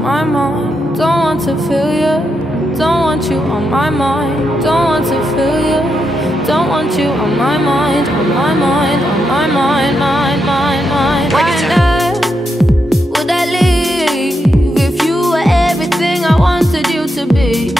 on my mind. Don't want to feel you. Don't want you on my mind. Don't want to feel you. Don't want you on my mind. On my mind. On my mind. Mind. Mind. Mind. Break it down. Would I leave if you were everything I wanted you to be?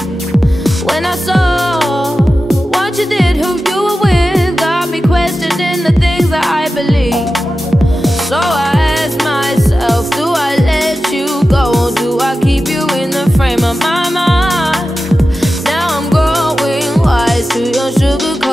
When I saw what you did, who you.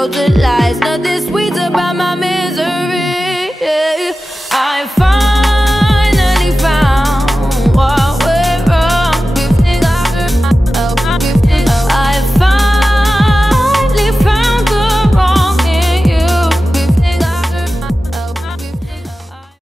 the lies. Nothing sweet about.